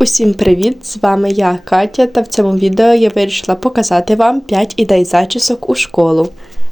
Усім привіт! З вами я Катя, та в цьому відео я вирішила показати вам 5 ідей зачісок у школу.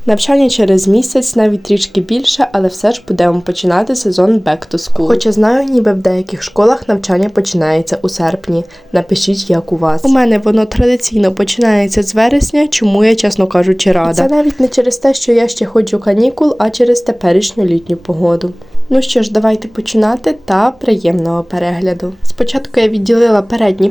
Навчання через місяць, навіть трішки більше, але все ж будемо починати сезон Back to School. Хоча знаю, ніби в деяких школах навчання починається у серпні. Напишіть, як у вас. У мене воно традиційно починається з вересня, чому я, чесно кажучи, рада. Це навіть не через те, що я ще ходжу канікул, а через теперішню літню погоду. Ну що ж, давайте починати та приємного перегляду. Спочатку я відділила передні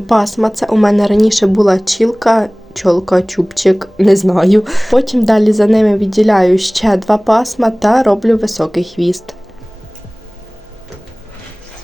пасма. Це у мене раніше була чілка, чолка, чубчик, не знаю. Потім далі за ними відділяю ще два пасма та роблю високий хвіст.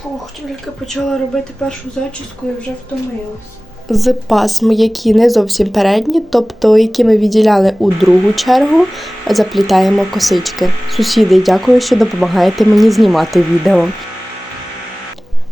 Ох, тільки почала робити першу зачіску і вже втомилась. З пасм, які не зовсім передні, тобто які ми відділяли у другу чергу, заплітаємо косички. Сусіди, дякую, що допомагаєте мені знімати відео.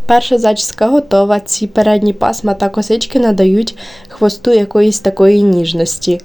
Перша зачіска готова. Ці передні пасма та косички надають хвосту якоїсь такої ніжності.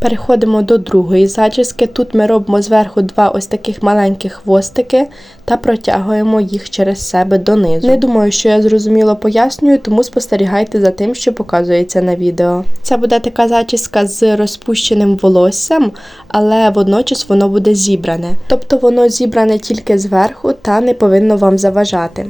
Переходимо до другої зачіски. Тут ми робимо зверху два ось таких маленьких хвостики та протягуємо їх через себе донизу. Не думаю, що я зрозуміло пояснюю, тому спостерігайте за тим, що показується на відео. Це буде така зачіска з розпущеним волоссям, але водночас воно буде зібране. Тобто воно зібране тільки зверху та не повинно вам заважати.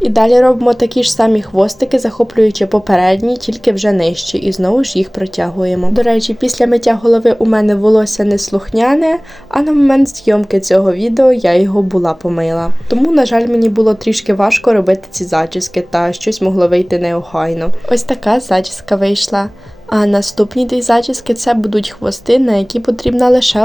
І далі робимо такі ж самі хвостики, захоплюючи попередні, тільки вже нижче, і знову ж їх протягуємо. До речі, після миття голови у мене волосся не слухняне, а на момент зйомки цього відео я його була помила. Тому, на жаль, мені було трішки важко робити ці зачіски, та щось могло вийти неохайно. Ось така зачіска вийшла. А наступні дві зачіски це будуть хвости, на які потрібна лише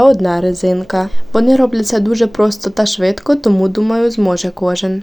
одна резинка. Вони робляться дуже просто та швидко, тому думаю, зможе кожен.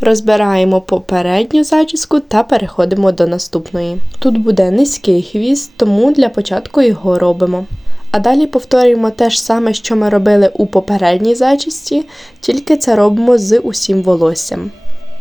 Розбираємо попередню зачіску та переходимо до наступної. Тут буде низький хвіст, тому для початку його робимо. А далі повторюємо те ж саме, що ми робили у попередній зачісті, тільки це робимо з усім волоссям.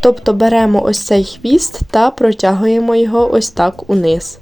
Тобто беремо ось цей хвіст та протягуємо його ось так униз.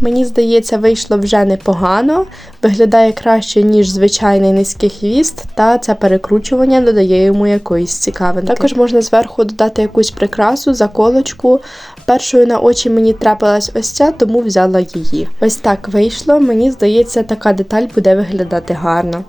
Мені здається, вийшло вже непогано, виглядає краще, ніж звичайний низький хвіст, та це перекручування додає йому якоїсь цікавинки. Також можна зверху додати якусь прикрасу, заколочку. Першою на очі мені трапилась ось ця, тому взяла її. Ось так вийшло. Мені здається, така деталь буде виглядати гарно.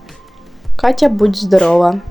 Катя, будь здорова!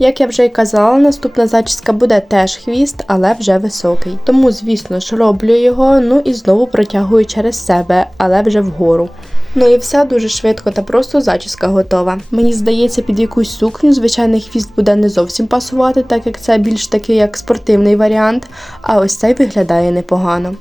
Як я вже й казала, наступна зачіска буде теж хвіст, але вже високий. Тому, звісно ж, роблю його, ну і знову протягую через себе, але вже вгору. Ну і все дуже швидко та просто зачіска готова. Мені здається, під якусь сукню звичайний хвіст буде не зовсім пасувати, так як це більш такий як спортивний варіант, а ось цей виглядає непогано.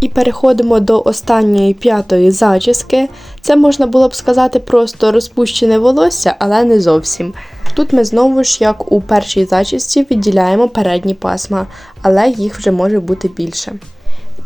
І переходимо до останньої п'ятої зачіски. Це можна було б сказати просто розпущене волосся, але не зовсім. Тут ми знову ж, як у першій зачісті, відділяємо передні пасма, але їх вже може бути більше.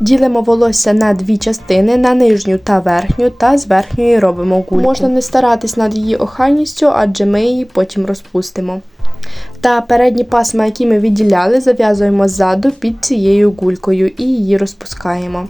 Ділимо волосся на дві частини, на нижню та верхню, та з верхньої робимо гульку. Можна не старатись над її охайністю, адже ми її потім розпустимо. Та передні пасма, які ми відділяли, зав'язуємо ззаду під цією гулькою і її розпускаємо.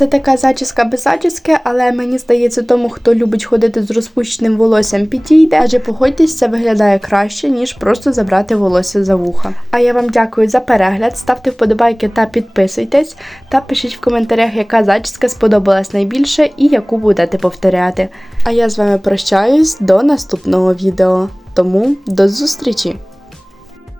Це така зачіска без зачіски, але мені здається, тому хто любить ходити з розпущеним волоссям, підійде, адже погодьтесь, це виглядає краще, ніж просто забрати волосся за вуха. А я вам дякую за перегляд, ставте вподобайки та підписуйтесь, та пишіть в коментарях, яка зачіска сподобалась найбільше і яку будете повторяти. А я з вами прощаюсь до наступного відео. Тому до зустрічі!